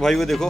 भाई वो देखो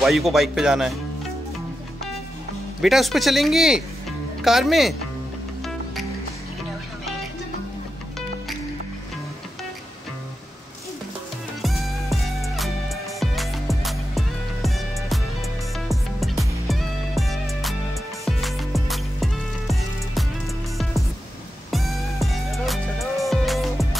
भाई को बाइक पे जाना है। बेटा उस पर चलेंगे? कार में?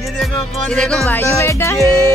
ये देखो कौन ये देखो बैठा बैठा है।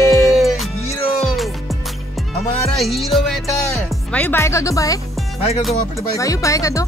ये हीरो बैठा है। वायु बाय कर दो बाय बाय कर दो वहाँ पे बाय बाय कर दो।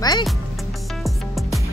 बाय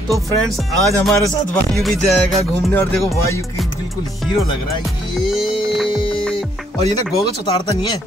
तो फ्रेंड्स आज हमारे साथ वायु भी जाएगा घूमने और देखो वायु की बिल्कुल हीरो लग रहा है। ये और ये ना गोगल्स उतारता नहीं है।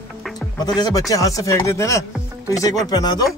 मतलब जैसे बच्चे हाथ से फेंक देते हैं ना तो इसे एक बार पहना दो।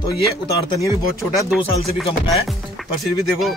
तो ये उतारता नहीं है भी बहुत छोटा है दो साल से भी कम का है। पर फिर भी देखो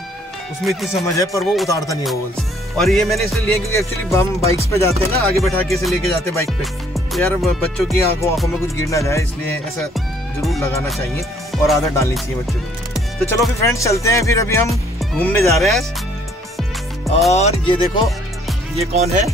उसमें इतनी समझ है पर वो उतारता नहीं है गोगल्स और ये मैंने इसलिए लिया क्योंकि एक्चुअली हम बाइक्स पे जाते हैं ना आगे बैठा के इसे लेके जाते हैं बाइक पे। यार बच्चों की आँखों आँखों में कुछ गिर ना जाए, इसलिए ऐसा ज़रूर लगाना चाहिए और आदत डालनी चाहिए बच्चों को। तो चलो फिर फ्रेंड्स चलते हैं। फिर अभी हम घूमने जा रहे हैं। और ये देखो, ये कौन है?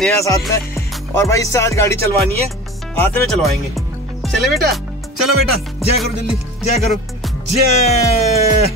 नया साथ में। और भाई, इससे आज गाड़ी चलवानी है। आते हुए चलवाएँगे। चले बेटा, चलो बेटा, जय करो जल्दी, जय करो, जय।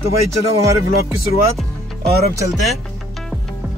तो भाई, चलो हमारे ब्लॉग की शुरुआत। और अब चलते हैं।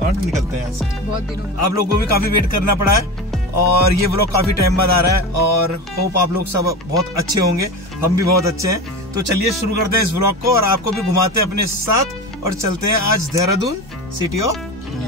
और निकलते हैं यहाँ से बहुत दिनों आप लोगों को भी काफ़ी वेट करना पड़ा है और ये ब्लॉग काफ़ी टाइम बाद आ रहा है और होप आप लोग सब बहुत अच्छे होंगे। हम भी बहुत अच्छे हैं। तो चलिए शुरू करते हैं इस ब्लॉग को और आपको भी घुमाते हैं अपने साथ और चलते हैं आज देहरादून सिटी ऑफ़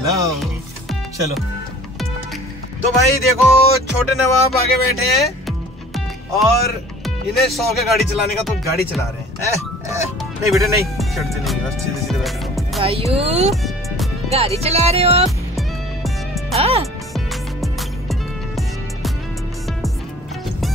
लव चलो। तो भाई देखो छोटे नवाब आगे बैठे हैं और इन्हें शौक है गाड़ी चलाने का तो गाड़ी चला रहे हैं। ए, ए, नहीं बेटे नहीं। चढ़ते नहीं। बस सीधे सीधे बैठे। गाड़ी चला रहे हो आप? हाँ।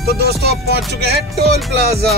तो दोस्तों अब पहुँच चुके हैं टोल प्लाजा।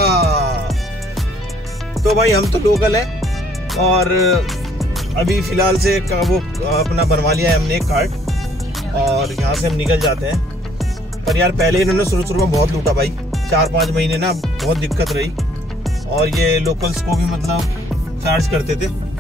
तो भाई, हम तो लोकल हैं और अभी फ़िलहाल से वो, अपना बनवा लिया है हमने एक कार्ड और यहाँ से हम निकल जाते हैं। पर यार, पहले इन्होंने शुरू शुरू में बहुत लूटा भाई। चार पाँच महीने ना, बहुत दिक्कत रही। और ये लोकल्स को भी मतलब चार्ज करते थे।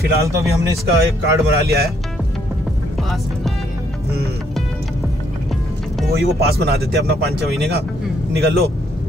फ़िलहाल तो अभी हमने इसका एक कार्ड बना लिया है। पास बना लिया हम्म। वही वो पास बना देते हैं अपना पाँच छह महीने का। हम्म। निकल लो।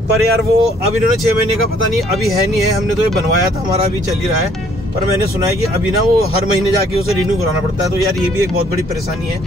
पर यार वो अब इन्होंने छह महीने का पता नहीं अभी है नहीं है। हमने तो ये बनवाया था हमारा अभी चल ही रहा है। पर मैंने सुना है कि अभी ना वो हर महीने जाके उसे रिन्यू कराना पड़ता है। तो यार ये भी एक बहुत बड़ी परेशानी है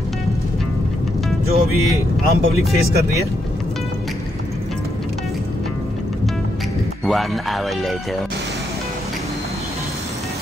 जो अभी आम पब्लिक फेस कर रही है। One hour later.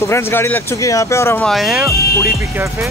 तो फ्रेंड्स गाड़ी लग चुकी है यहाँ पे और हम आए हैं उड़ी पी कैफ़े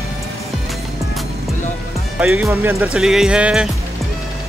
भाइयों की मम्मी अंदर चली गई है।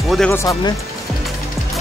वो देखो सामने।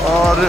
और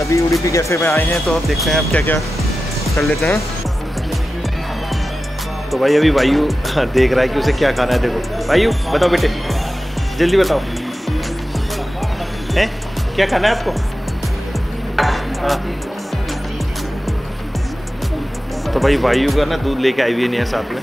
अभी उड़ीपी कैफ़े में आए हैं तो अब देखते हैं अब क्या क्या कर लेते हैं। तो भाई, अभी वायु देख रहा है कि उसे क्या खाना है, देखो। वायु बताओ बेटे, जल्दी बताओ। हैं? क्या खाना है आपको? हाँ। तो भाई वायु का ना दूध लेके आई हुई नहीं है साथ में।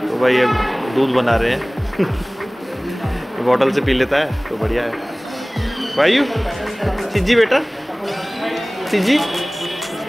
तो भाई अब दूध बना रहे हैं। बॉटल से पी लेता है तो बढ़िया है। वायु चिज्जी बेटा चिज्जी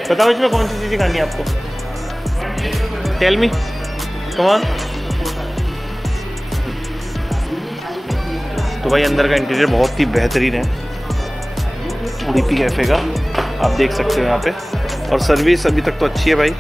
बताओ इसमें कौन सी चीज़ें खानी है आपको? टेल मी कमान तो भाई अंदर का इंटीरियर बहुत ही बेहतरीन है। उड़ीपी कैफ़े का, आप देख सकते हो यहाँ पे। और सर्विस अभी तक तो अच्छी है भाई।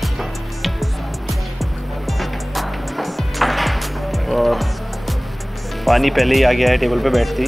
पानी पहले ही आ गया है, टेबल पे बैठती।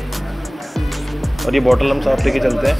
और ये बॉटल हम साथ लेके चलते हैं।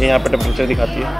ये यहाँ पे टेम्परेचर दिखाती है।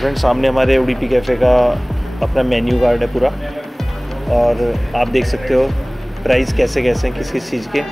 फ्रेंड सामने हमारे उड़ीपी कैफ़े का अपना मेन्यू कार्ड है पूरा। और आप देख सकते हो प्राइस कैसे कैसे हैं किस किस चीज़ के।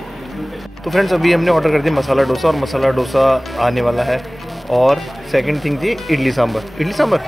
तो फ्रेंड्स अभी हमने ऑर्डर कर दिया मसाला डोसा और मसाला डोसा आने वाला है। और सेकंड थिंग थी इडली सांभर। इडली सांभर?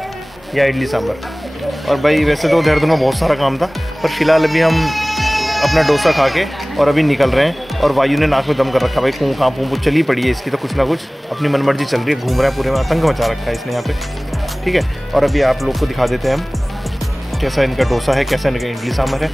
या इडली सांभर? और भाई, वैसे तो देहरादून में बहुत सारा काम था, पर फ़िलहाल अभी हम अपना डोसा खा के और अभी निकल रहे हैं और वायु ने नाक में दम कर रखा भाई कूँ कहाँ पूँ चली पड़ी है इसकी तो कुछ ना कुछ। अपनी मनमर्जी चल रही है, घूम रहा है पूरे में, आतंक मचा रखा है इसने यहाँ पे। ठीक है? और अभी आप लोग को दिखा देते हैं हम कैसा इनका डोसा है, कैसा इनका इडली सांभर है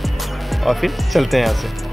और फिर चलते हैं यहाँ से।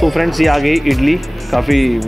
सो फ्रेंड्स ये आ गई इडली, काफ़ी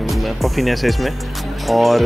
पफीनेस है इसमें। और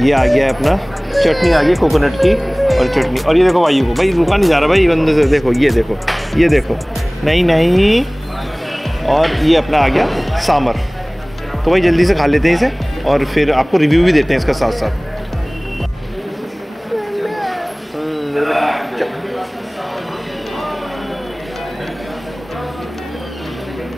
ये आ गया अपना चटनी आ गई कोकोनट की और चटनी। और ये देखो वायु को भाई रुका नहीं जा रहा भाई, बंदे से देखो, ये देखो ये देखो। नहीं नहीं। और ये अपना आ गया सांबर तो भाई जल्दी से खा लेते हैं इसे और फिर आपको रिव्यू भी देते हैं इसका साथ साथ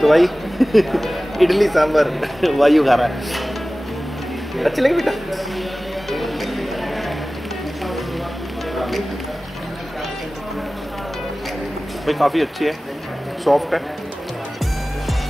तो भाई, इडली सांबर वायु खा रहा है। अच्छी लगी बेटा? भाई, काफ़ी अच्छी है। सॉफ्ट है।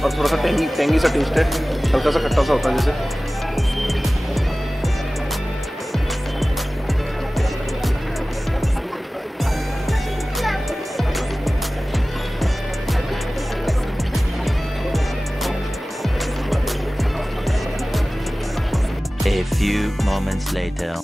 और थोड़ा सा टेंगी टेंगी सा टेस्ट है। हल्का सा खट्टा सा होता है जैसे। Few moments later.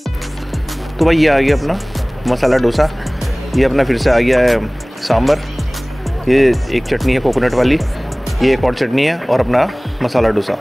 तो भाई ये आ गया अपना मसाला डोसा। ये अपना फिर से आ गया है सांबर ये एक चटनी है कोकोनट वाली। ये एक और चटनी है और अपना मसाला डोसा।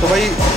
तो भाई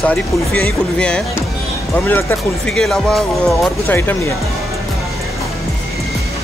सारी कुल्फ़ियाँ ही कुल्फ़ियाँ हैं और मुझे लगता है कुल्फ़ी के अलावा और कुछ आइटम नहीं है।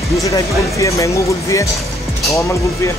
दूसरे टाइप की कुल्फ़ी है मैंगो कुल्फ़ी है नॉर्मल कुल्फ़ी है।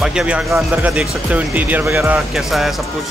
बाकी अब यहाँ का अंदर का देख सकते हो इंटीरियर वगैरह कैसा है सब कुछ।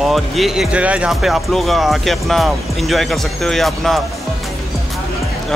और ये एक जगह है जहाँ पे आप लोग आके अपना इंजॉय कर सकते हो या अपना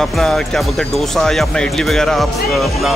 अपना क्या बोलते हैं, डोसा या अपना इडली वगैरह आप अपना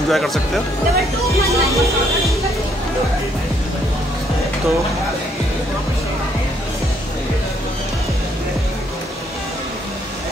इंजॉय कर सकते हो। तो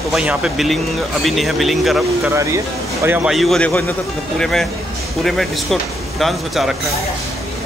तो भाई यहाँ पे बिलिंग अभी नहीं है बिलिंग करा करा रही है। और यहाँ वायु को देखो इन्हें तो पूरे में पूरे में डिस्को डांस बचा रखा है।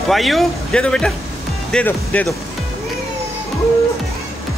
वायु, दे दो बेटा, दे दो दे दो।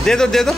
दे दो दे दो।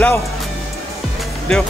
लाओ दो।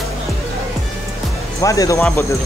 वहाँ दे दो, वहाँ बहुत दे दो।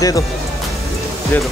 दे दो दे दो।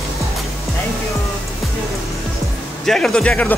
जय कर दो, जय कर दो।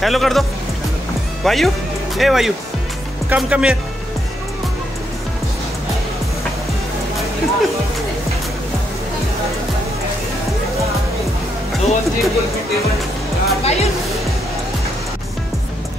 हेलो कर दो वायु ए वायु कम कम ये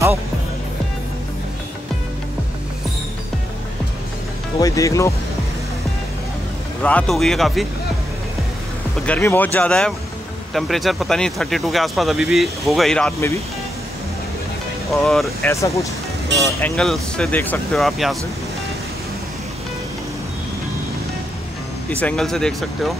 आओ। तो भाई देख लो। रात हो गई है काफ़ी। तो गर्मी बहुत ज़्यादा है। टेम्परेचर पता नहीं थर्टी टू के आसपास अभी भी होगा ही रात में भी। और ऐसा कुछ एंगल से देख सकते हो आप यहाँ से। इस एंगल से देख सकते हो।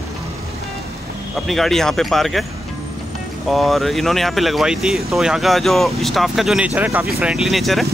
अपनी गाड़ी यहाँ पे पार्क है और इन्होंने यहाँ पे लगवाई थी। तो यहाँ का जो स्टाफ का जो नेचर है काफ़ी फ्रेंडली नेचर है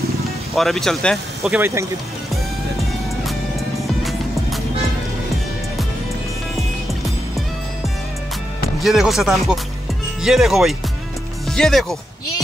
और अभी चलते हैं। ओके भाई थैंक यू ये देखो शैतान को। ये देखो भाई। ये देखो। ये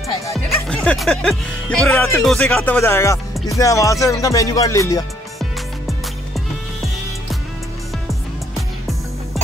ये पूरे रास्ते डोसे खाते हुए जाएगा। इसने वहाँ से उनका मेन्यू कार्ड ले लिया।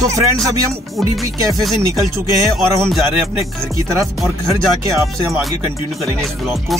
तो फ्रेंड्स अभी हम उडीपी कैफ़े से निकल चुके हैं और अब हम जा रहे हैं अपने घर की तरफ़ और घर जाके आपसे हम आगे कंटिन्यू करेंगे इस ब्लॉग को।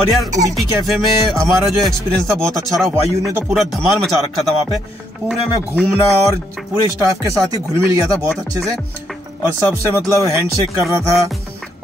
और यार उडीपी कैफ़े में हमारा जो एक्सपीरियंस था बहुत अच्छा रहा। वायु ने तो पूरा धमाल मचा रखा था वहाँ पे। पूरे में घूमना और पूरे स्टाफ के साथ ही घुल मिल गया था बहुत अच्छे से। और सबसे मतलब हैंडशेक कर रहा था।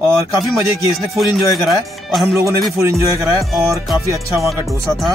और काफ़ी मज़े किए। इसने फुल एंजॉय कराया और हम लोगों ने भी फुल एंजॉय कराया और काफ़ी अच्छा वहाँ का डोसा था।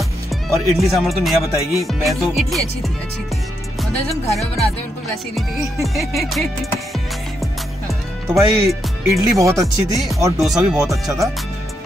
और इडली सांभर तो नेहा बताएगी। मैं तो इडली अच्छी थी अच्छी थी। मतलब हम घर में बनाते हैं बिल्कुल वैसी नहीं थी। तो भाई इडली बहुत अच्छी थी और डोसा भी बहुत अच्छा था।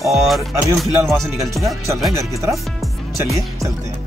और अभी हम फ़िलहाल वहाँ से निकल चुके हैं। चल रहे हैं घर की तरफ़। चलिए चलते हैं।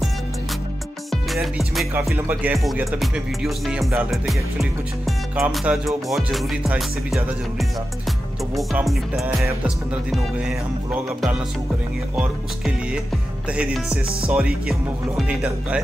तो यार बीच में काफ़ी लंबा गैप हो गया था। बीच में वीडियोस नहीं हम डाल रहे थे कि एक्चुअली कुछ काम था जो बहुत ज़रूरी था इससे भी ज़्यादा ज़रूरी था। वो काम निपटाया है अब 10-15 दिन हो गए हैं हम ब्लॉग अब डालना शुरू करेंगे और उसके लिए तहे दिल से सॉरी कि हम वो ब्लॉग नहीं डाल पाए।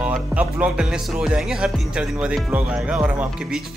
और अब ब्लॉग डालने शुरू हो जाएँगे हर तीन चार दिन बाद एक ब्लॉग आएगा और हम आपके बीच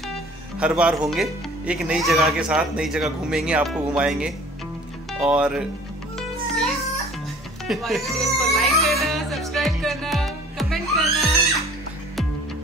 हर बार होंगे एक नई जगह के साथ नई जगह घूमेंगे आपको घुमाएँगे। और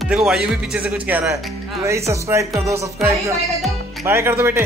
देखो भाई भी पीछे से कुछ कह रहा है कि हाँ। भाई सब्सक्राइब कर दो सब्सक्राइब कर बाय कर दो बेटे।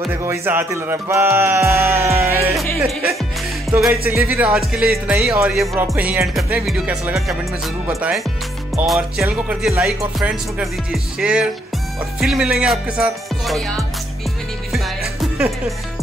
वो देखो वहीं से हाथ हिल रहा है। बाय तो गाइस चलिए फिर आज के लिए इतना ही और ये ब्लॉग को यहीं एंड करते हैं। वीडियो कैसा लगा कमेंट में ज़रूर बताएँ। और चैनल को कर दिए लाइक और फ्रेंड्स में कर दीजिए शेयर और फिर मिलेंगे आपके साथ। पाए।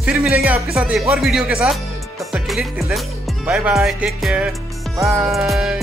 फिर मिलेंगे आपके साथ एक और वीडियो के साथ। तब तक के लिए till then bye bye take care bye